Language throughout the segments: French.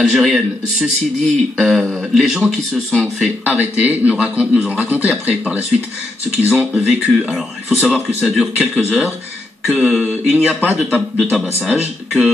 algérienne. Ceci dit, euh, les gens qui se sont fait arrêter nous, racontent, nous ont raconté après, par la suite, ce qu'ils ont vécu. Alors, il faut savoir que ça dure quelques heures, qu'il n'y a pas de, de tabassage, que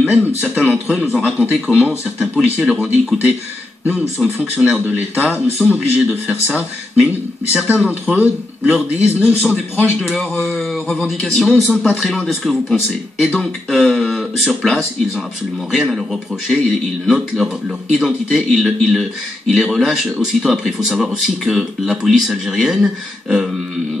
même certains d'entre eux nous ont raconté comment certains policiers leur ont dit, écoutez, nous, nous sommes fonctionnaires de l'État, nous sommes obligés de faire ça, mais certains d'entre eux leur disent... Nous sont des proches de leurs euh, revendications? Nous ne sommes pas très loin de ce que vous pensez. Et donc, euh, sur place, ils n'ont absolument rien à leur reprocher, ils, notent leur, identité, ils, les relâchent aussitôt après. Il faut savoir aussi que la police algérienne, euh,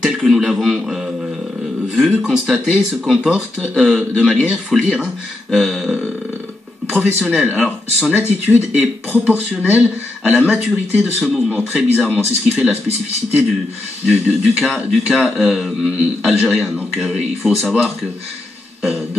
telle que nous l'avons euh, vu, constaté, se comporte euh, de manière, faut le dire, hein, euh, professionnel. Alors, son attitude est proportionnelle à la maturité de ce mouvement, très bizarrement. C'est ce qui fait la spécificité du, cas, euh, algérien. Donc, il faut savoir que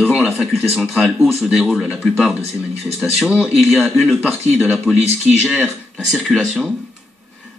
devant la faculté centrale où se déroulent la plupart de ces manifestations, il y a une partie de la police qui gère la circulation,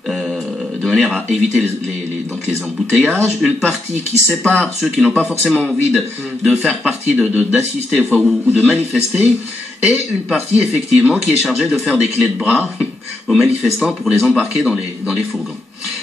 euh, de manière à éviter les, les, les, donc les embouteillages, une partie qui sépare ceux qui n'ont pas forcément envie de, mm. de faire partie, d'assister de, de, ou, ou, de manifester, et une partie effectivement qui est chargée de faire des clés de bras aux manifestants pour les embarquer dans les, dans les fourgons.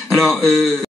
Alors, euh